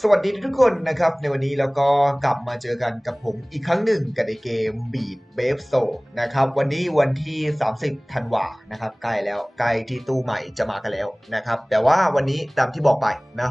สวัสดีทุกคนนะครับ ในวันนี้เราก็กลับมาเจอกันกับผมอีกครั้งหนึ่งกับในเกม Beat b a b e s o นะครับ วันนี้วันที่ 30 ธันวานะครับใกล้แล้วใกล้ที่ตู้ใหม่จะมากันแล้วนะครับ แต่ว่าวันนี้ตามที่บอกไปนะ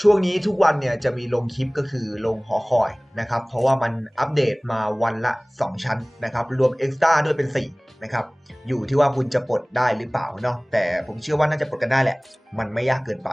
ช่วงนี้ทุกวันเนี่ยจะมีลงคลิปก็คือลงหอคอยนะครับ เพราะว่ามันอัปเดตมาวันละ 2 ชั้นนะครับ รวมเอ็กซ์ตร้าด้วยเป็น 4 นะครับ อยู่ที่ว่าคุณจะปลดได้หรือเปล่าเนาะแต่ผมเชื่อว่าน่าจะปลดกันได้แหละ มันไม่ยากเกินไป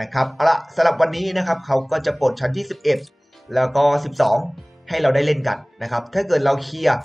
นะครับเอาละสำหรับวันนี้นะครับเขาก็จะปลดชั้นที่ 11 แล้วก็ 12 ให้เราได้เล่นกันนะครับถ้าเกิดเราเคลียร์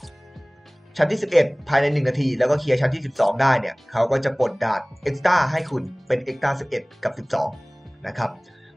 ชั้นที่ 11 ภายใน 1 นาที แล้วก็เคลียร์ชั้นที่ 12 ได้เนี่ยเขาก็จะปลดดาดเอ็กซ์ต้าให้คุณเป็นเอ็กซ์ต้า11 กับ 12 นะครับ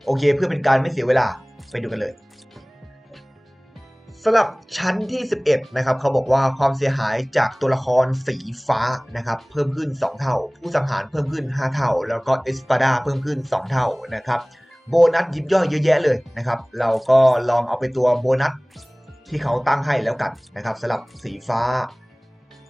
โอเคเพื่อเป็นการไม่เสียเวลาไปดูกันเลย สำหรับชั้นที่ 11 นะครับเขาบอกว่าความเสียหายจากตัวละครสีฟ้านะครับเพิ่มขึ้น 2 เท่า ผู้สังหารเพิ่มขึ้น 5 เท่า แล้วก็เอสปาดาเพิ่มขึ้น 2 เท่านะครับโบนัสยิบย่อยเยอะแยะเลยนะครับเราก็ลองเอาไปตัวโบนัสที่เขาตั้งให้แล้วกันนะครับสำหรับสีฟ้า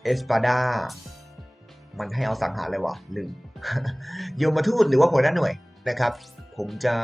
เอสปาดามันให้เอาสังหารเลยวะลืมโยมมาทูตหรือว่าหัวหน้าหน่วยนะครับ ผมจะ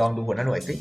ลองดูหัวหน้าหน่วยสิ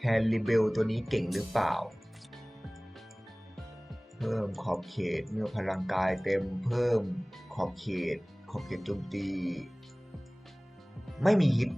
แฮนริเบลตัวนี้เก่งหรือเปล่า เพิ่มขอบเขตเมื่อพลังกายเต็มเพิ่มขอบเขต ขอบเขตโจมตี ไม่มีฮิต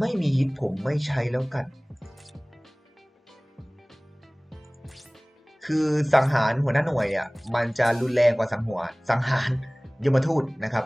ไม่มีฮิตผมไม่ใช้แล้วกัน คือสังหารหัวหน้าหน่วยเนี่ยมันจะรุนแรงกว่าสังหัวสังหารยมทูตนะครับ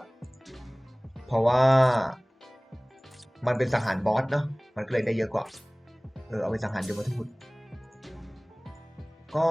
เพราะว่ามันเป็นสังหารบอสเนาะ มันก็เลยได้เยอะกว่า เออเอาไปสังหารยมทูตก็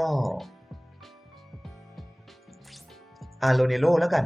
อาโรเนโลแล้วกัน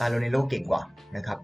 อาโรเนโลเก่งกว่านะครับ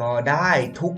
ก็ได้ทุก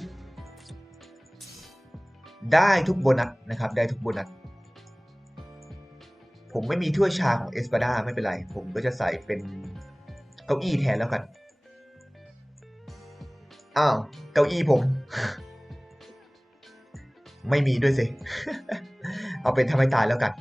ได้ทุกโบนัสนะครับ ได้ทุกโบนัส ผมไม่มีถ้วยชาของเอสปาดาไม่เป็นไร ผมก็จะใส่เป็นเก้าอี้แทนแล้วกัน อ้าว เก้าอี้ผม ไม่มีด้วยสิ เอาเป็นทำให้ตายแล้วกัน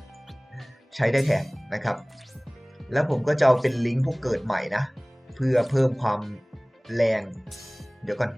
ใช้ได้แทนนะครับ แล้วผมก็จะเอาเป็นลิงก์พวกเกิดใหม่นะ เพื่อเพิ่มความแรง เดี๋ยวก่อน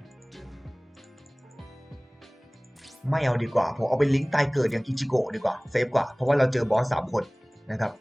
ไม่เอาดีกว่า ผมเอาเป็นลิงก์ตายเกิดอย่างอิจิโกะดีกว่า เซฟกว่า เพราะว่าเราเจอบอสสามคนนะครับ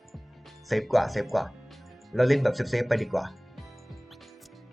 เซฟกว่า เซฟกว่า เราเล่นแบบเซฟๆไปดีกว่า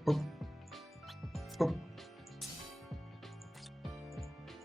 ปุ๊บปุ๊บ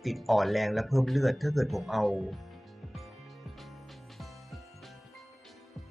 ติดอ่อนแรงและเพิ่มเลือด ถ้าเกิดผมเอา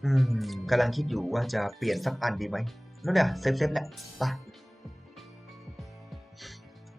อืมกำลังคิดอยู่ว่าจะเปลี่ยนสักอันดีไหมนั่นเนี่ยเซฟเซฟแหละไป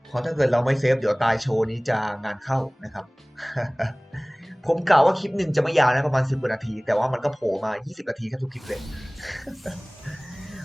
เพราะถ้าเกิดเราไม่เซฟเดี๋ยวตายโชว์นี้จะงานเข้านะครับ ผมกล่าวว่าคลิปหนึ่งจะไม่ยาวนะประมาณ 10กวนาที แต่ว่ามันก็โผล่มา 20 นาทีแทบทุกคลิปเลย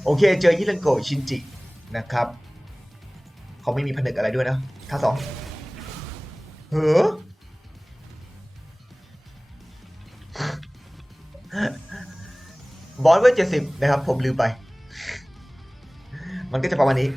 โอเค เจอยิรันโกชินจินะครับ เขาไม่มีผนึกอะไรด้วยนะท่าสอง เฮ้อบอสเวอร์เจ็ดสิบนะครับ ผมลืมไป มันก็จะประมาณนี้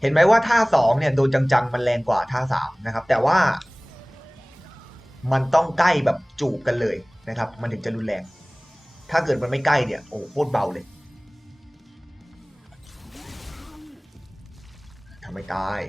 เห็นไหมว่าท่าสองเนี่ยโดนจังๆ มันแรงกว่าท่าสามนะครับ แต่ว่า มันต้องใกล้แบบจูบกันเลยนะครับ มันถึงจะรุนแรง ถ้าเกิดมันไม่ใกล้เนี่ย โอ้โหโคตรเบาเลยทำไม่ตาย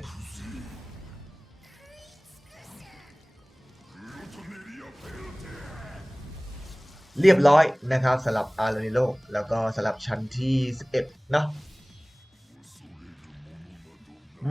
เรียบร้อยนะครับสำหรับอาร์ n นโลแล้วก็สำหรับชั้นที่ 11 เนาะ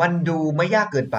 มันดูไม่ยากเกินไป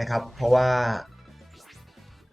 นะครับ เพราะว่า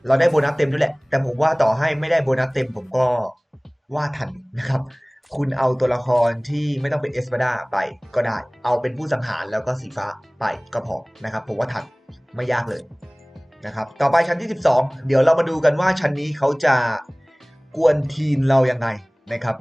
เราได้โบนัสเต็มด้วยแหละ แต่ผมว่าต่อให้ไม่ได้โบนัสเต็มผมก็ว่าทันนะครับ คุณเอาตัวละครที่ไม่ต้องเป็นเอสปาดาไปก็ได้ เอาเป็นผู้สังหารแล้วก็สีฟ้าไปก็พอนะครับ ผมว่าทันไม่ยากเลยนะครับ ต่อไปชั้นที่ 12 เดี๋ยวเรามาดูกันว่าชั้นนี้เขาจะ กวนทีมเรายังไงนะครับ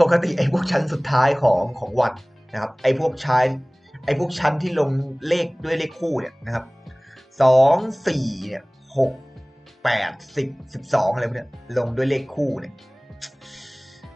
ปกติไอ้พวกชั้นสุดท้ายของของวันนะครับ ไอ้พวกชายไอ้พวกชั้นที่ลงเลขด้วยเลขคู่เนี่ยนะครับสองสี่เนี่ยหกแปดสิบสิบสองอะไรพวกเนี้ยลงด้วยเลขคู่เนี่ย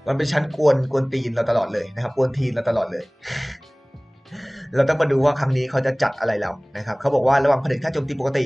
มันเป็นชั้นกวนกวนตีนเราตลอดเลยนะครับ กวนทีนเราตลอดเลย เราต้องมาดูว่าครั้งนี้เขาจะจัดอะไรเรานะครับเขาบอกว่าระหว่างผนึกถ้าโจมตีปกติ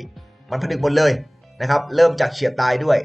มันผนึกหมดเลยนะครับ เริ่มจากเฉียดตายด้วย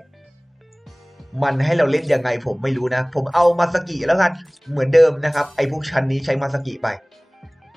มันให้เราเล่นยังไงผมไม่รู้นะ ผมเอามาสกิแล้วกันเหมือนเดิมนะครับไอ้พวกชั้นนี้ใช้มาสกิไป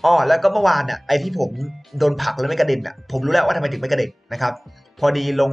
อ้อแล้วก็เมื่อวานอะไอ้ที่ผมโดนผลักแล้วไม่กระเด็นอะผมรู้แล้วว่าทำไมถึงไม่กระเด็นนะครับ พอดีลง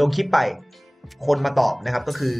ลงคลิปไป คนมาตอบนะครับก็คือ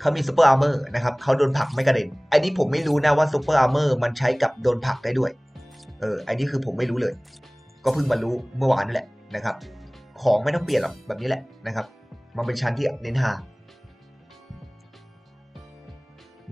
เขามีซูเปอร์อาร์เมอร์นะครับเขาโดนผลักไม่กระเด็นไอ้นี้ผมไม่รู้นะว่าซูเปอร์อาร์เมอร์มันใช้กับโดนผลักได้ด้วย เออไอ้นี่คือผมไม่รู้เลย ก็เพิ่งมารู้เมื่อวานนี่แหละนะครับ ของไม่ต้องเปลี่ยนหรอกแบบนี้แหละนะครับ มันเป็นชั้นที่เน้นหา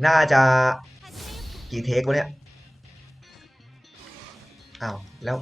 น่าจะกี่เทควะเนี่ย อ้าว แล้ว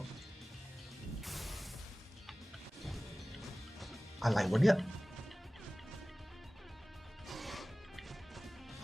อะไรวะเนี่ย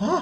ฮะ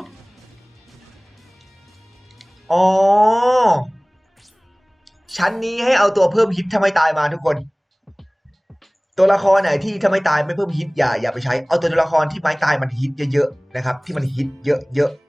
อ๋อ ชั้นนี้ให้เอาตัวเพิ่มฮิตถ้าไมตายมาทุกคน ตัวละครไหนที่ถ้าไม่ตายไม่เพิ่มฮิตอย่าอย่าไปใช้ เอาตัวละครที่ไม้ตายมันฮิตเยอะๆนะครับ ที่มันฮิตเยอะๆ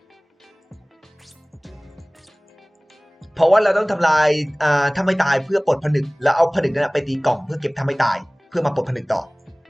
เพราะว่าเราต้องทำลายอ่าถ้าไม่ตายเพื่อปลดผนึก แล้วเอาผนึกนั้นไปตีกล่องเพื่อเก็บถ้าไม่ตาย เพื่อมาปลดผนึกต่อ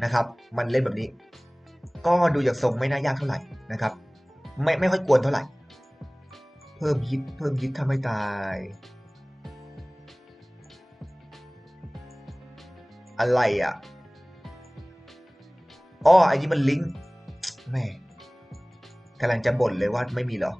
นะครับ มันเล่นแบบนี้ ก็ดูจากทรงไม่น่ายากเท่าไหร่นะครับ ไม่ไม่ค่อยกวนเท่าไหร่ เพิ่มฮิตเพิ่มฮิตถ้าไม่ตายอะไรอะ อ้อไอ้นี่มันลิงก์แม่กำลังจะบ่นเลยว่าไม่มีหรอ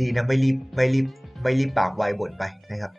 ดีนะไม่รีบไม่รีบไม่รีบปากไวบ่นไปนะครับ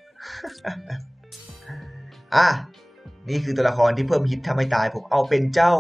อะ นี่คือตัวละครที่เพิ่มฮิตถ้าไม่ตาย ผมเอาเป็นเจ้า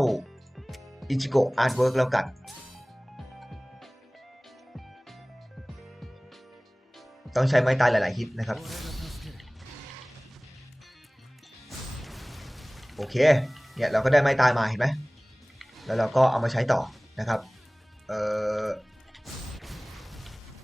อิจิโกะอาร์ตเวิร์กแล้วกัน ต้องใช้ไม้ตายหลาย ๆ ฮิตนะครับ โอเค เนี่ยเราก็ได้ไม้ตายมาเห็นไหมแล้วเราก็เอามาใช้ต่อนะครับเอ่อ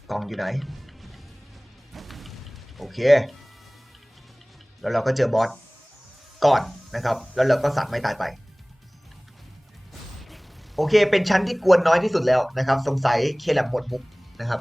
กล่องอยู่ไหนโอเค แล้วเราก็เจอบอสก่อนนะครับ แล้วเราก็สัตว์ไม่ตายไป โอเค เป็นชั้นที่กวนน้อยที่สุดแล้วนะครับ สงสัยเคแลบหมดมุกนะครับ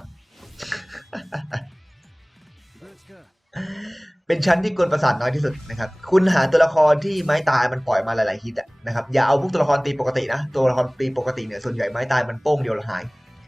เป็นชั้นที่กวนประสาทน้อยที่สุดนะครับ คุณหาตัวละครที่ไม้ตายมันปล่อยมาหลาย ๆฮิตอะนะครับอย่าเอาพวกตัวละครตีปกตินะ ตัวละครตีปกติเนี่ยส่วนใหญ่ไม้ตายมันโป้งเดียวละหาย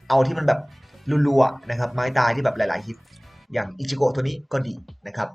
เอาที่มันแบบรัวๆนะครับไม้ตายที่แบบหลาย ๆ ฮิต อย่างอิจิโกะตัวนี้ก็ดีนะครับ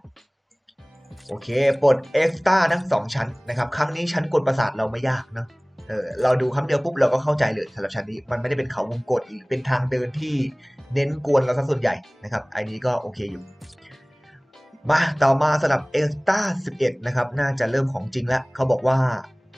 โอเคปลดเอ็กซ์ต้าทั้งสองชั้นนะครับครั้งนี้ชั้นกดประสาทเราไม่ยากเนะเออเราดูครั้งเดียวปุ๊บเราก็เข้าใจเลยสำหรับชั้นนี้มันไม่ได้เป็นเขาวงกตหรือเป็นทางเดินที่เน้นกวนเราซะส่วนใหญ่นะครับไอ้นี้ก็โอเคอยู่ มาต่อมาสำหรับเอสตา11 นะครับ น่าจะเริ่มของจริงแล้ว เขาบอกว่า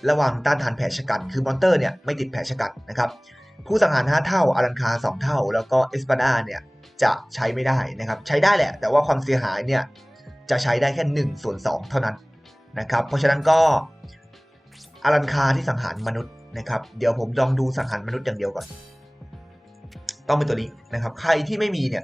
ระหว่างต้านทานแผลชะกัน คือมอนเตอร์เนี่ยไม่ติดแผลชะกันนะครับ ผู้สังหาร 5 เท่าอารันคา 2 เท่า แล้วก็เอสปาดาเนี่ยจะใช้ไม่ได้นะครับ ใช้ได้แหละ แต่ว่าความเสียหายเนี่ยจะใช้ได้แค่1ส่วน2เท่านั้นนะครับ เพราะฉะนั้นก็อารันคาที่สังหารมนุษย์นะครับ เดี๋ยวผมลองดูสังหารมนุษย์อย่างเดียวก่อน ต้องเป็นตัวนี้นะครับ ใครที่ไม่มีเนี่ย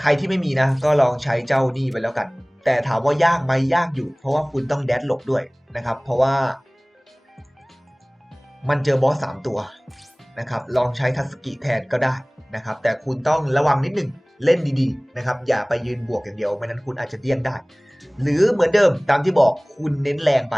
ใครที่ไม่มีนะก็ลองใช้เจ้านี่ไปแล้วกัน แต่ถามว่ายากไหมยากอยู่ เพราะว่าคุณต้องแดดหลบด้วยนะครับ เพราะว่า มันเจอบอสสามตัวนะครับ ลองใช้ทัสกิแทนก็ได้นะครับ แต่คุณต้องระวังนิดหนึ่งเล่นดีๆนะครับ อย่าไปยืนบวกอย่างเดียวไม่นั้นคุณอาจจะเดี้ยงได้ หรือเหมือนเดิมตามที่บอกคุณเน้นแรงไป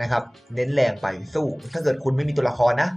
นะครับ เน้นแรงไปสู้ ถ้าเกิดคุณไม่มีตัวละครนะ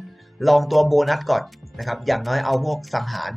ลองตัวโบนัสก่อนนะครับ อย่างน้อยเอาพวกสังหาร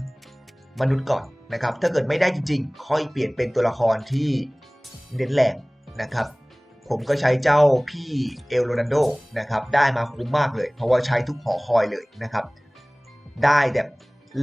มนุษย์ก่อน นะครับถ้าเกิดไม่ได้จริงๆ ค่อยเปลี่ยนเป็นตัวละครที่เน้นแรงนะครับ ผมก็ใช้เจ้าพี่เอลโรนันโดนะครับได้มาคุ้มมากเลย เพราะว่าใช้ทุกหอคอยเลยนะครับ ได้แบบ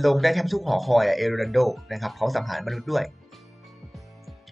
ลงได้แทบทุกหอคอยอะเอลโรนันโดนะครับเขาสังหารมนุษย์ด้วย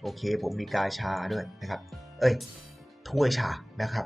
โอเคผมมีกาชาด้วยนะครับ เอ้ยถ้วยชานะครับ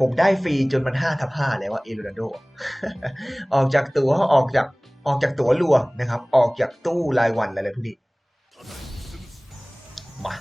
ผมได้ฟรีจนมันห้าทับห้าแล้วว่าเอโรนันโดออกจากตัวออกจากออกจากตัวรัวนะครับ ออกจากตู้รายวันอะไรพวกนี้มา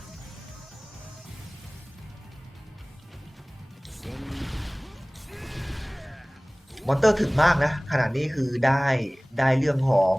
มอนเตอร์ถึงมากนะ ขนาดนี้คือได้ได้เรื่องของ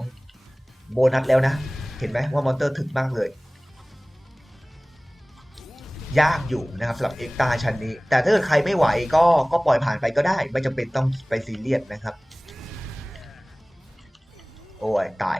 โบนัสแล้วนะ เห็นไหมว่ามอนเตอร์ถึงมากเลย ยากอยู่นะครับสำหรับเอ็กตาชั้นนี้ แต่ถ้าเกิดใครไม่ไหวก็ก็ปล่อยผ่านไปก็ได้ ไม่จำเป็นต้องไปซีเรียสนะครับ โอ้ย ตาย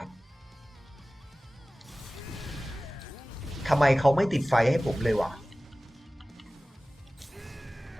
ทำไมเขาไม่ติดไฟให้ผมเลยวะ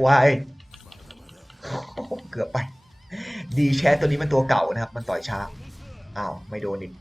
วายเกือบไป ดีแชทตัวนี้มันตัวเก่านะครับ มันต่อยช้า อ้าว ไม่โดนอีก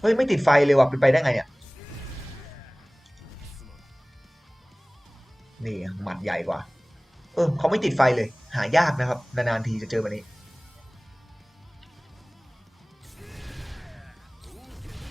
เฮ้ย ไม่ติดไฟเลยว่ะเป็นไปได้ไงเนี่ย นี่หมัดใหญ่กว่า เออเขาไม่ติดไฟเลย หายากนะครับ นานๆทีจะเจอแบบนี้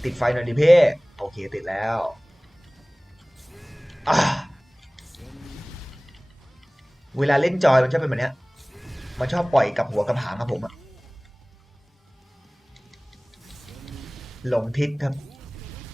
ติดไฟหน่อยดิเพ่โอเคติดแล้วเวลาเล่นจอยมันชอบเป็นแบบเนี้ยมันชอบปล่อยกับหัวกับหางครับผมอะหลงทิศครับ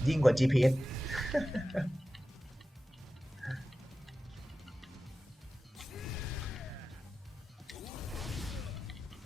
ยิ่งกว่า GPS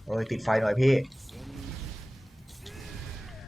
เอ้ยติดไฟหน่อยพี่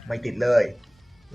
ไม่ติดเลย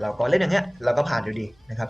เราก็เล่นอย่างเงี้ย เราก็ผ่านอยู่ดีนะครับ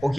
โอเค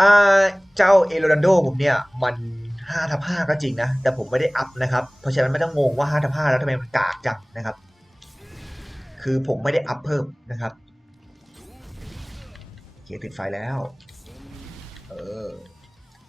อ่าเจ้าเอโรนันโดผมเนี่ย มัน5ทับ5ก็จริงนะ แต่ผมไม่ได้อัพนะครับ เพราะฉะนั้นไม่ต้องงงว่า5ทับ5แล้วทำไมมันกากจังนะครับ คือผมไม่ได้อัพเพิ่มนะครับโอเคติดไฟแล้ว เออ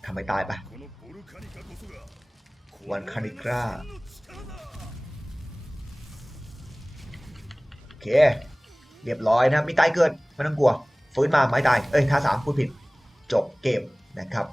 ทำไมตายไปวันคานิกรา เคเรียบร้อยนะครับมีตายเกิดไม่ต้องกลัวฟื้นมาไม่ตายเอ้ยท่าสามพูดผิดจบเกมนะครับ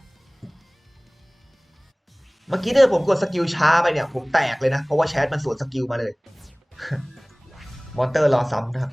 เมื่อกี้เนี่ยผมกดสกิลช้าไปเนี่ย ผมแตกเลยนะ เพราะว่าแชทมันสวนสกิลมาเลย มอนเตอร์รอซ้ำนะครับ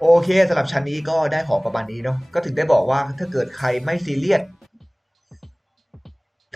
โอเคสำหรับชั้นนี้ก็ได้ของประมาณนี้เนาะก็ถึงได้บอกว่าถ้าเกิดใครไม่ซีเรียส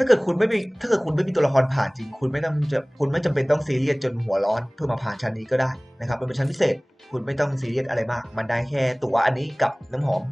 ถ้าเกิดคุณไม่มีถ้าเกิดคุณไม่มีตัวละครผ่านจริง คุณไม่ต้องจะคุณไม่จำเป็นต้องซีเรียสจนหัวร้อนเพื่อมาผ่านชั้นนี้ก็ได้นะครับมันเป็นชั้นพิเศษ คุณไม่ต้องซีเรียสอะไรมาก มันได้แค่ตัวอันนี้กับน้ำหอม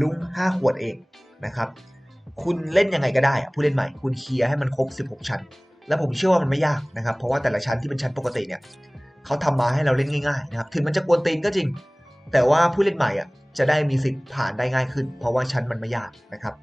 ลุง5ขวดเองนะครับ คุณเล่นยังไงก็ได้อะผู้เล่นใหม่ คุณเคลียร์ให้มันครบ 16 ชั้น แล้วผมเชื่อว่ามันไม่ยากนะครับ เพราะว่าแต่ละชั้นที่เป็นชั้นปกติเนี่ยเขาทำมาให้เราเล่นง่ายๆนะครับ ถึงมันจะกวนตีนก็จริง แต่ว่าผู้เล่นใหม่อะจะได้มีสิทธิ์ผ่านได้ง่ายขึ้น เพราะว่าชั้นมันไม่ยากนะครับ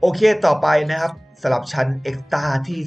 โอเคต่อไปนะครับ สำหรับชั้นเอ็กซ์ตาที่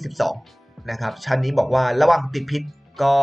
12 นะครับ ชั้นนี้บอกว่าระหว่างติดพิษก็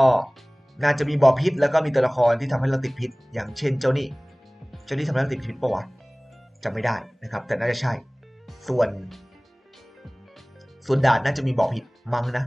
น่าจะมีบ่อพิษ แล้วก็มีตัวละครที่ทำให้เราติดพิษ อย่างเช่นเจ้านี่ เจ้านี่ทำให้เราติดพิษปะวะจำไม่ได้นะครับ แต่น่าจะใช่ ส่วน ส่วนดาดน่าจะมีบ่อพิษมั้งนะ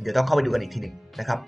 เดี๋ยวต้องเข้าไปดูกันอีกทีหนึ่งนะครับ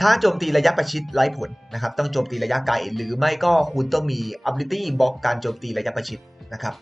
ถ้าโจมตีระยะประชิดไร้ผลนะครับ ต้องโจมตีระยะไกล หรือไม่ก็คุณต้องมี ability บล็อกการโจมตีระยะประชิดนะครับ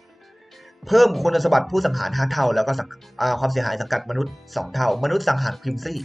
เพิ่มคุณสมบัติผู้สังหาร5เท่า แล้วก็สังความเสียหายสังกัดมนุษย์ 2 เท่า มนุษย์สังหารคริมซี่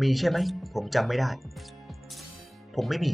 มีใช่ไหม ผมจำไม่ได้ ผมไม่มี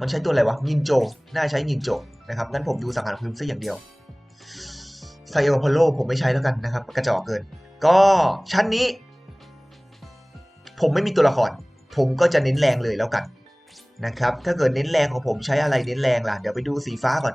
มันใช้ตัวอะไรวะยินโจ น่าใช้ยินโจนะครับงั้นผมดูสังหารคริมซี่อย่างเดียวไซโอพอลโลผมไม่ใช้แล้วกันนะครับ กระจอกเกิน ก็ชั้นนี้ ผมไม่มีตัวละคร ผมก็จะเน้นแรงเลยแล้วกัน นะครับ ถ้าเกิดเน้นแรงของผมใช้อะไรเน้นแรงล่ะ เดี๋ยวไปดูสีฟ้าก่อน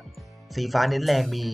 สีฟ้าเน้นแรงมี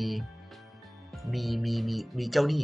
มีมีมีมีเจ้าหนี้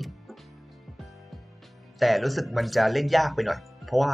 แต่รู้สึกมันจะเล่นยากไปหน่อย เพราะว่า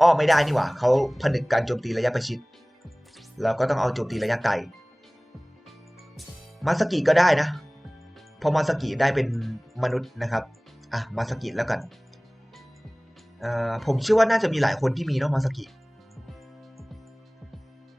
อ้อไม่ได้นี่หว่าเขาผนึกการโจมตีระยะประชิดแล้วก็ต้องเอาโจมตีระยะไกล มาสกิก็ได้นะ พอมาสกิได้เป็นมนุษย์นะครับ อะ มาสกิแล้วกัน ผมเชื่อว่าน่าจะมีหลายคนที่มีเนาะมาสกิ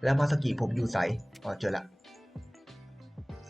แล้วมาสกิผมอยู่ใสอ๋อเจอละ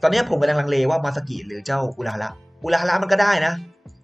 ตอนนี้ผมกำลังลังเลว่ามาสกิหรือเจ้าอุราระอุราระมันก็ได้นะ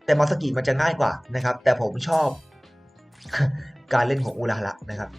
แต่มาสกิมันจะง่ายกว่านะครับ แต่ผมชอบ การเล่นของอุราระนะครับ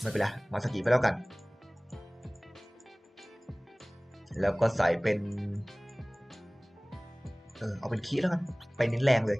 ไม่เป็นไรมาสกิไปแล้วกัน แล้วก็ใส่เป็น เออเอาเป็นคีแล้วกัน ไปเน้นแรงเลย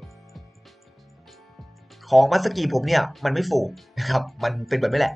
ของมาสกิผมเนี่ยมันไม่ฟูนะครับ มันเป็นแบบนี้แหละ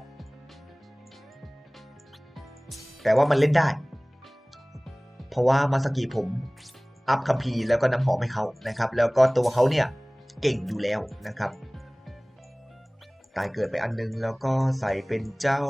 แต่ว่ามันเล่นได้ เพราะว่ามาสกิผมอัพคัมภีแล้วก็น้ำหอมให้เขานะครับ แล้วก็ตัวเขาเนี่ยเก่งอยู่แล้วนะครับ ตายเกิดไปอันนึงแล้วก็ใส่เป็นเจ้า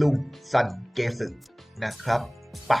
ลุงซันเกสึนะครับปะ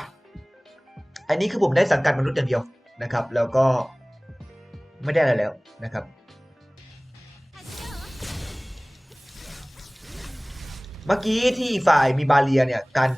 อันนี้คือผมได้สังกัดมนุษย์อย่างเดียวนะครับ แล้วก็ไม่ได้อะไรแล้วนะครับ เมื่อกี้ที่ฝ่ายมีบาเลียเนี่ยกัน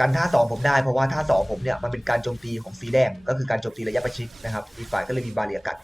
กันท่าสองผมได้เพราะว่าท่าสองผมเนี่ยมันเป็นการโจมตีของสีแดง ก็คือการโจมตีระยะประชิดนะครับอีกฝ่ายก็เลยมีบาเลียกัด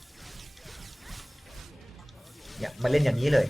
เนี่ยมาเล่นอย่างนี้เลย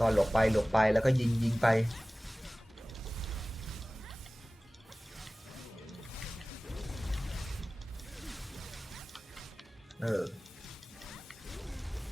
ก็หลบไปหลบไปแล้วก็ยิงยิงไปเออ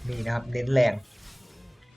นี่นะครับเน้นแรง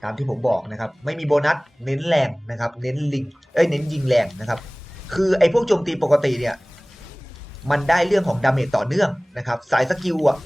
ตามที่ผมบอกนะครับ ไม่มีโบนัสเน้นแรงนะครับ เน้นลิงเอ้ยเน้นยิงแรงนะครับ คือไอ้พวกโจมตีปกติเนี่ย มันได้เรื่องของดาเมจต่อเนื่องนะครับ สายสกิลอะ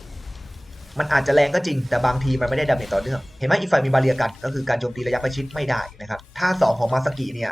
มันอาจจะแรงก็จริงแต่บางทีมันไม่ได้ดาเมจต่อเนื่อง เห็นไหมอีกฝ่ายมีบาเรียกัน ก็คือการโจมตีระยะประชิดไม่ได้นะครับ ถ้าสองของมาสกิเนี่ย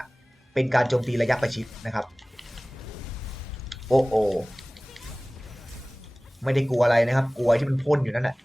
เป็นการโจมตีระยะประชิดนะครับ โอ้โอไม่ได้กลัวอะไรนะครับ กลัวที่มันพ่นอยู่นั่นแหละ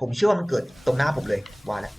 ผมเชื่อว่ามันเกิดตรงหน้าผมเลยว่าแล้ว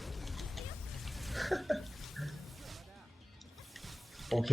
โอเค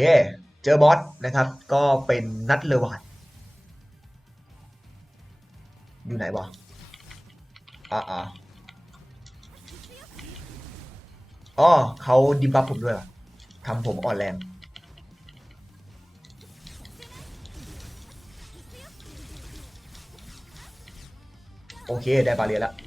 เจอบอสนะครับ ก็เป็นนัดเลวานอยู่ไหนวะอ่าอ่าอ๋อเขาดิบัฟผมด้วย ทำผมอ่อนแรง โอเค ได้บาเรียแล้ว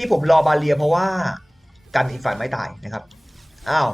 ที่ผมรอบาเรียเพราะว่ากันอีกฝ่ายไม่ตายนะครับอ้าว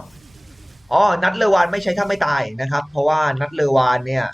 อ๋อนัดเลวานไม่ใช่ถ้าไม่ตายนะครับ เพราะว่านัดเลวานเนี่ย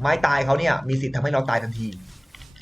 ไม้ตายเขาเนี่ยมีสิทธิ์ทำให้เราตายทันที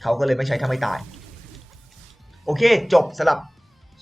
เขาก็เลยไม่ใช้ถ้าไม่ตาย โอเค จบสำหรับ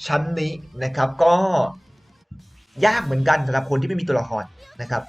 ชั้นนี้นะครับ ก็ยากเหมือนกันสำหรับคนที่ไม่มีตัวละครนะครับ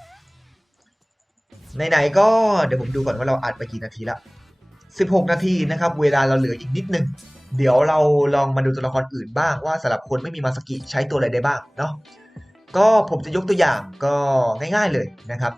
ไหนๆก็เดี๋ยวผมดูก่อนว่าเราอัดไปกี่นาทีละ16 นาทีนะครับ เวลาเราเหลืออีกนิดนึง เดี๋ยวเราลองมาดูตัวละครอื่นบ้างว่าสำหรับคนไม่มีมาสกิใช้ตัวอะไรได้บ้างเนาะก็ผมจะยกตัวอย่างก็ง่ายๆเลยนะครับ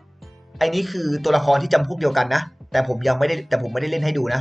ไอ้นี้คือตัวละครที่จำพวกเดียวกันนะ แต่ผมยังไม่ได้แต่ผมไม่ได้เล่นให้ดูนะ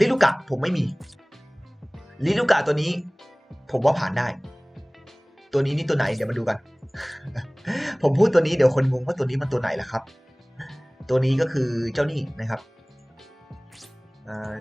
ลิลูกะผมไม่มีลิลูกะตัวนี้ ผมว่าผ่านได้ ตัวนี้นี่ตัวไหนเดี๋ยวมาดูกัน ผมพูดตัวนี้เดี๋ยวคนงงว่าตัวนี้มันตัวไหนล่ะครับ ตัวนี้ก็คือเจ้านี่นะครับ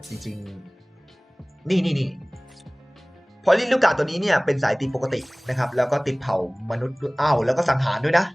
จริงๆ นี่นี่นี่พราะลิลูกะตัวนี้เนี่ยเป็นสายตีปกตินะครับ แล้วก็ติดเผามนุษย์อ้าวแล้วก็สังหารด้วยนะ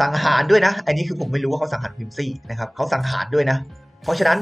สังหารด้วยนะ อันนี้คือผมไม่รู้ว่าเขาสังหารพิมซี่นะครับเขาสังหารด้วยนะ เพราะฉะนั้น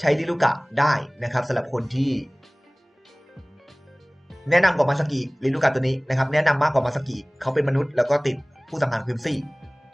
ใช้ลิลูกะได้นะครับสำหรับคนที่ แนะนำกว่ามาสกิลิลูกะตัวนี้นะครับ แนะนำมากกว่ามาสกิเขาเป็นมนุษย์แล้วก็ติดผู้สังหารพิมซี่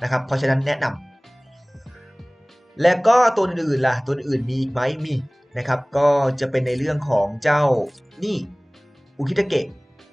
นะครับ เพราะฉะนั้นแนะนำและก็ตัวอื่นล่ะ ตัวอื่นมีอีกไหมมี นะครับ ก็จะเป็นในเรื่องของเจ้านี่อุคิตะเกะ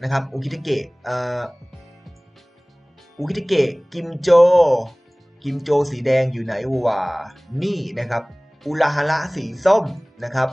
นะครับอุคิตะเกะอ่ออุคิตะเกะกิมโจ กิมโจสีแดงอยู่ไหนวะนี่นะครับอุลาฮาระสีส้มนะครับ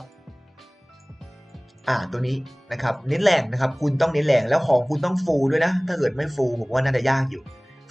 อ่าตัวนี้นะครับเน้นแรงนะครับ คุณต้องเน้นแรงแล้วของคุณต้องฟูด้วยนะ ถ้าเกิดไม่ฟูผมว่าน่าจะยากอยู่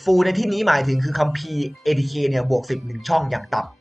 ฟูในที่นี้หมายถึงคือคัมพี ATK เนี่ยบวก 10หนึ่งช่องอย่างต่ำ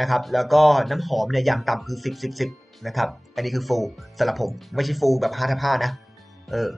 นะครับ แล้วก็น้ำหอมเนี่ยอย่างต่ำคือ 10 10 10นะครับ อันนี้คือฟูลสำหรับผมไม่ใช่ฟูลแบบ5ทับ5นะ เออ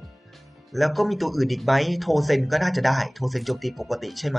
แล้วก็มีตัวอื่นอีกไหมโทเซนก็น่าจะได้ โทเซนโจมตีปกติใช่ไหม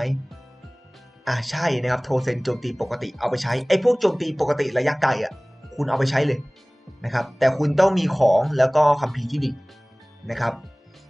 อ่าใช่นะครับ โทเซนโจมตีปกติเอาไปใช้ ไอ้พวกโจมตีปกติระยะไกลอะ คุณเอาไปใช้เลยนะครับ แต่คุณต้องมีของแล้วก็คัมภีร์ที่ดีนะครับ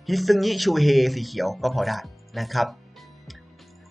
ฮิซึงิชูเฮสีเขียวก็พอได้นะครับ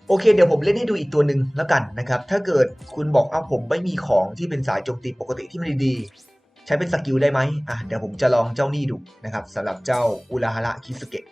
โอเคเดี๋ยวผมเล่นให้ดูอีกตัวหนึ่งแล้วกันนะครับ ถ้าเกิดคุณบอกอ้าผมไม่มีของที่เป็นสายโจมตีปกติที่มันดีๆใช้เป็นสกิลได้ไหมอะเดี๋ยวผมจะลองเจ้านี่ดูนะครับสำหรับเจ้าอุราฮาระคิสเกะ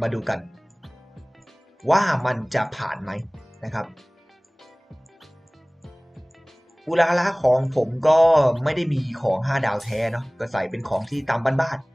มาดูกัน ว่ามันจะผ่านไหมนะครับ อุลาละของผมก็ไม่ได้มีของ 5 ดาวแท้เนาะก็ใส่เป็นของที่ตามบ้านๆ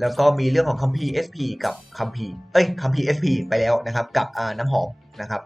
แล้วก็มีเรื่องของคัมภีร์ SP กับคัมภีร์เอ้ยคัมภีร์ SP ไปแล้วนะครับ กับน้ำหอมนะครับ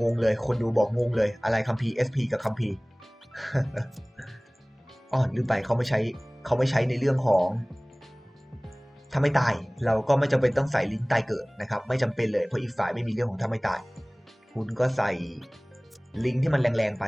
งงเลยคนดูบอกงงเลยอะไรคัมภีร์ SP กับคัมภีร์อ๋อลืมไปเขาไม่ใช้เขาไม่ใช้ในเรื่องของถ้าไม่ตายเราก็ไม่จำเป็นต้องใส่ลิงก์ตายเกิดนะครับ ไม่จำเป็นเลยเพราะอีกฝ่ายไม่มีเรื่องของถ้าไม่ตาย คุณก็ใส่ลิงก์ที่มันแรงๆไป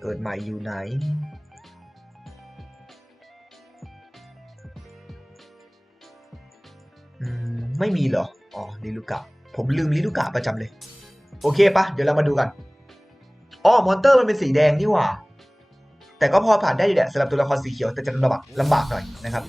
เกิดใหม่อยู่ไหน ไม่มีเหรอ อ๋อลิลูกะ ผมลืมลิลูกะประจำเลย โอเคปะเดี๋ยวเรามาดูกัน อ๋อ มอนเตอร์มันเป็นสีแดงนี่หว่า แต่ก็พอผ่านได้อยู่แหละสำหรับตัวละครสีเขียวแต่จะลำบากลำบากหน่อยนะครับ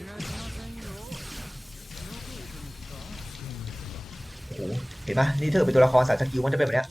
โอ้โหเห็นไหมนี่เกิดเป็นตัวละครสายสกิลมันจะเป็นแบบนี้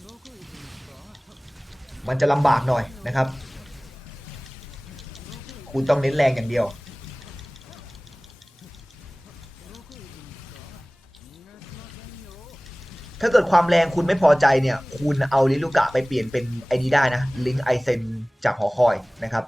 มันจะลำบากหน่อยนะครับ คุณต้องเน้นแรงอย่างเดียว ถ้าเกิดความแรงคุณไม่พอใจเนี่ย คุณเอาลิลูกะไปเปลี่ยนเป็นไอ้นี้ได้นะลิงไอเซนจากหอคอยนะครับ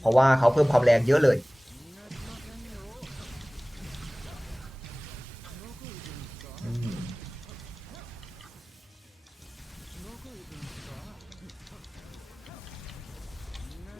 เพราะว่าเขาเพิ่มความแรงเยอะเลย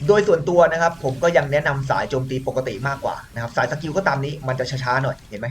โดยส่วนตัวนะครับ ผมก็ยังแนะนำสายโจมตีปกติมากกว่านะครับ สายสกิลก็ตามนี้มันจะช้าๆหน่อยเห็นไหม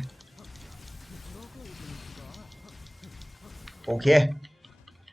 โอ เค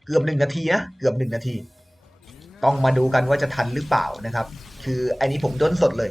เกือบหนึ่งนาทีนะเกือบหนึ่งนาที ต้องมาดูกันว่าจะทันหรือเปล่านะครับ คืออันนี้ผมด้นสดเลย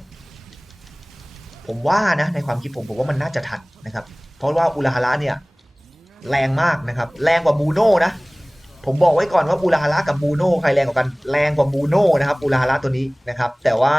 ผมว่านะในความคิดผมผมว่ามันน่าจะทันนะครับ เพราะว่าอุลาฮาระเนี่ย แรงมากนะครับ แรงกว่าบูโน่นะผมบอกไว้ก่อนว่าอุลาฮาระกับบูโน่ใครแรงกว่ากันแรงกว่าบูโน่นะครับอุลาฮาระตัวนี้นะครับ แต่ว่า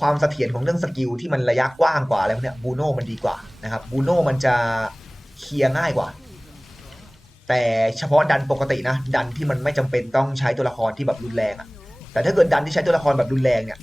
ความเสถียรของเรื่องสกิลที่มันระยะกว้างกว่าอะไรพวกเนี้ยบูโน่มันดีกว่านะครับบูโน่มันจะเคลียร์ง่ายกว่า แต่เฉพาะดันปกตินะ ดันที่มันไม่จำเป็นต้องใช้ตัวละครที่แบบรุนแรงอะแต่ถ้าเกิดดันที่ใช้ตัวละครแบบรุนแรงเนี่ย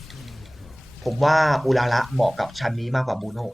ผมว่าอุลาระเหมาะกับชั้นนี้มากกว่าบูโน่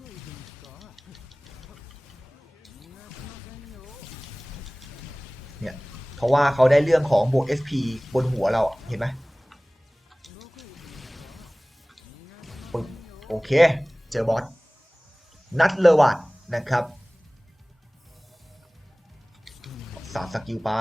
เนี่ย เพราะว่าเขาได้เรื่องของบวก SP บนหัวเราเห็นไหมปึ๊บโอเค เจอบอสนัดเลวัดนะครับ สาสกิลไป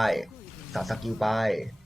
สาดสกิลไป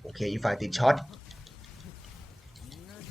โอเคอีฟายติดช็อต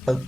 ปึ๊บ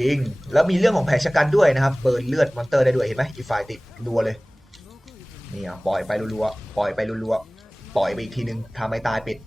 ยิง แล้วมีเรื่องของแผลชะกันด้วยนะครับเบิร์นเลือดมอนเตอร์ได้ด้วยเห็นไหมอีฟายติดรัวเลยนี่อะปล่อยไปรัวๆปล่อยไปรัวๆปล่อยไปอีกทีนึงทำให้ตายปิด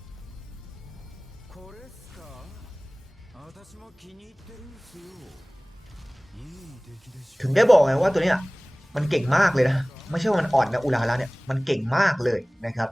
ถึงได้บอกไงว่าตัวเนี้ยมันเก่งมากเลยนะ ไม่ใช่ว่ามันอ่อนนะอุลาราเนี่ย มันเก่งมากเลยนะครับ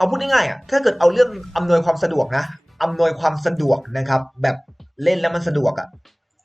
เอาพูดง่ายๆอะถ้าเกิดเอาเรื่องอำนวยความสะดวกนะอำนวยความสะดวกนะครับ แบบเล่นแล้วมันสะดวกอะ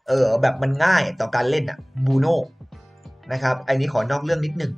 เออแบบมันง่ายต่อการเล่นอะบูโน่นะครับอันนี้ขอนอกเรื่องนิดหนึ่ง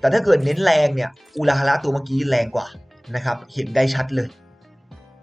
แต่ถ้าเกิดเน้นแรงเนี่ยอุลาฮาระตัวเมื่อกี้แรงกว่านะครับเห็นได้ชัดเลย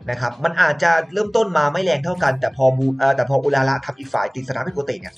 นะครับมันอาจจะเริ่มต้นมาไม่แรงเท่ากัน แต่พอบูเออแต่พออุลาฮาระทับอีกฝ่ายติดสถานะปกติเนี่ย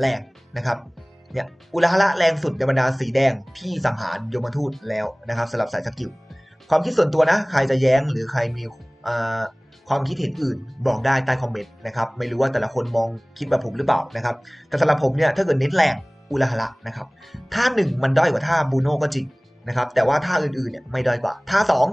แรงนะครับเนี่ยอุลาฮาระแรงสุดในบรรดาสีแดงที่สังหารโยมทูตแล้วนะครับสำหรับสายสกิล ความคิดส่วนตัวนะ ใครจะแย้งหรือใครมีความคิดเห็นอื่นบอกได้ใต้คอมเมนต์นะครับ ไม่รู้ว่าแต่ละคนมองคิดแบบผมหรือเปล่านะครับ แต่สำหรับผมเนี่ยถ้าเกิดเน้นแรงอุลาฮาระนะครับท่าหนึ่งมันด้อยกว่าท่าบูโน่ก็จริงนะครับ แต่ว่าท่าอื่นๆเนี่ยไม่ด้อยกว่า ท่าสอง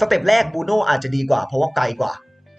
สเต็ปแรกบูโน่อาจจะดีกว่า เพราะว่าไกลกว่า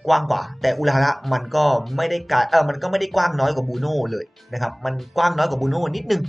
กว้างกว่า แต่อุลาฮาระมันก็ไม่ได้ไกลเออมันก็ไม่ได้กว้างน้อยกว่าบูโน่เลยนะครับ มันกว้างน้อยกว่าบูโน่นิดนึง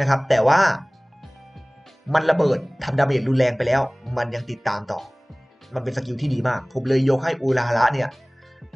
นะครับ แต่ว่า มันระเบิดทำดาเมจรุนแรงไปแล้ว มันยังติดตามต่อ มันเป็นสกิลที่ดีมาก ผมเลยยกให้อุลาฮาระเนี่ย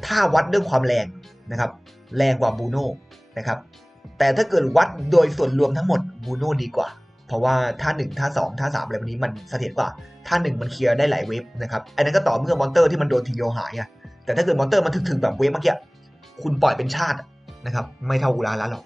ถ้าวัดเรื่องความแรงนะครับ แรงกว่าบูโน่นะครับ แต่ถ้าเกิดวัดโดยส่วนรวมทั้งหมดบูโน่ดีกว่า เพราะว่าท่าหนึ่งท่าสองท่าสามอะไรพวกนี้มันเสถียรกว่า ท่าหนึ่งมันเคลียร์ได้หลายเวฟนะครับ อันนั้นก็ต่อเมื่อมอนเตอร์ที่มันโดนทีเดียหายอะแต่ถ้าเกิดมอนเตอร์มันถึกๆแบบเวฟเมื่อกี้ คุณปล่อยเป็นชาตินะครับ ไม่เท่าอุลาละหรอก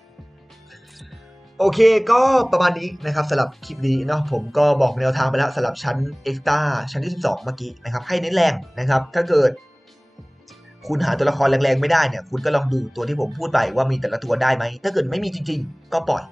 โอเคก็ประมาณนี้นะครับสำหรับคลิปนี้เนาะผมก็บอกแนวทางไปแล้วสำหรับชั้นเอ็กซ์ตาชั้นที่ 12 เมื่อกี้นะครับ ให้เน้นแรงนะครับ ถ้าเกิด คุณหาตัวละครแรงๆไม่ได้เนี่ย คุณก็ลองดูตัวที่ผมพูดไปว่ามีแต่ละตัวได้ไหม ถ้าเกิดไม่มีจริง ๆ ก็ปล่อย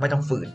ไม่ต้องฝืน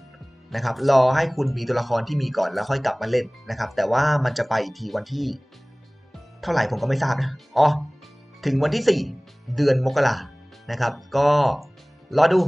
นะครับ รอให้คุณมีตัวละครที่มีก่อนแล้วค่อยกลับมาเล่นนะครับ แต่ว่ามันจะไปอีกทีวันที่ เท่าไหร่ผมก็ไม่ทราบนะอ๋อถึงวันที่ 4 เดือนมกรานะครับ ก็รอดู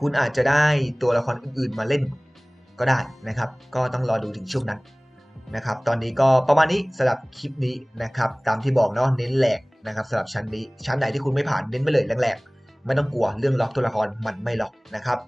คุณอาจจะได้ตัวละครอื่นๆมาเล่นก็ได้นะครับ ก็ต้องรอดูถึงช่วงนั้นนะครับ ตอนนี้ก็ประมาณนี้สำหรับคลิปนี้นะครับ ตามที่บอกเนาะเน้นแหลกนะครับสำหรับชั้นนี้ชั้นไหนที่คุณไม่ผ่านเน้นไปเลยแรงๆไม่ต้องกลัวเรื่องล็อกตัวละครมันไม่ล็อกนะครับ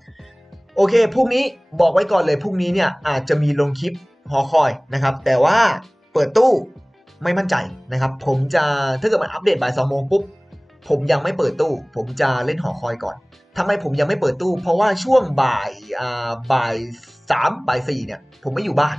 โอเคพรุ่งนี้บอกไว้ก่อนเลยพรุ่งนี้เนี่ยอาจจะมีลงคลิปหอคอยนะครับ แต่ว่าเปิดตู้ไม่มั่นใจนะครับ ผมจะถ้าเกิดมันอัปเดตบ่ายสองโมงปุ๊บ ผมยังไม่เปิดตู้ ผมจะเล่นหอคอยก่อนทำไมผมยังไม่เปิดตู้ เพราะว่าช่วงบ่ายอ่าบ่ายสามบ่ายสี่เนี่ย ผมไม่อยู่บ้าน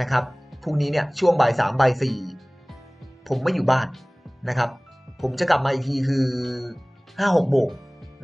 นะครับพรุ่งนี้เนี่ยช่วงบ่ายสามบ่ายสี่ผมไม่อยู่บ้านนะครับ ผมจะกลับมาอีกทีคือห้าหกโมง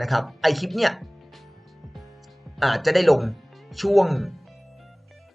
นะครับ ไอคลิปเนี่ยอาจจะได้ลงช่วง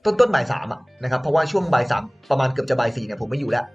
ต้นต้นบ่ายสามอะนะครับ เพราะว่าช่วงบ่ายสามประมาณเกือบจะบ่ายสี่เนี่ยผมไม่อยู่แล้ว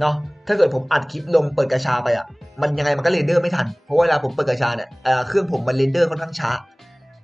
เนาะถ้าเกิดผมอัดคลิปลงเปิดกระชาไปอะมันยังไงมันก็เรนเดอร์ไม่ทัน เพราะเวลาผมเปิดกระชาเนี่ยเครื่องผมมันเรนเดอร์ค่อนข้างช้า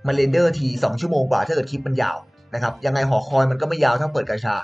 มันเรนเดอร์ที2ชั่วโมงกว่าถ้าเกิดคลิปมันยาวนะครับยังไงหอคอยมันก็ไม่ยาวเท่าเปิดกาชา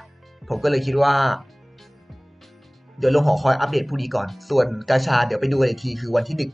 ผมก็เลยคิดว่า เดี๋ยวลงหอคอยอัปเดตพรุ่งนี้ก่อน ส่วนกาชาเดี๋ยวไปดูกันอีกทีคือวันที่หนึ่ง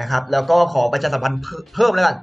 นะครับแล้วก็ขอประชาสัมพันธ์เพิ่มเพิ่มแล้วกัน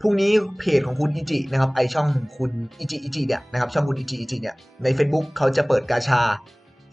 พรุ่งนี้เพจของคุณอิจินะครับไอช่องคุณอิจิอิจิเนี่ยนะครับช่องคุณอิจิอิจิเนี่ยใน Facebook เขาจะเปิดกาชา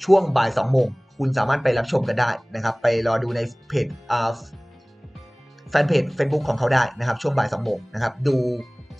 ช่วงบ่าย2โมง คุณสามารถไปรับชมกันได้นะครับ ไปรอดูในเพจอ่าแฟนเพจ Facebook ของเขาได้นะครับ ช่วงบ่าย2โมงนะครับดู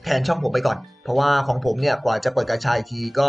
แทนช่องผมไปก่อน เพราะว่าของผมเนี่ยกว่าจะเปิดกาชาอีกทีก็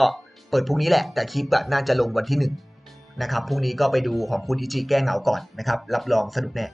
เปิดพรุ่งนี้แหละ แต่คลิปน่าจะลงวันที่ 1 นะครับพรุ่งนี้ก็ไปดูของคุณอิจิแก้เหงาก่อนนะครับ รับรองสนุกแน่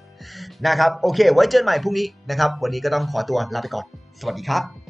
นะครับ โอเค ไว้เจอกันใหม่พรุ่งนี้นะครับ วันนี้ก็ต้องขอตัวลาไปก่อน สวัสดีครับ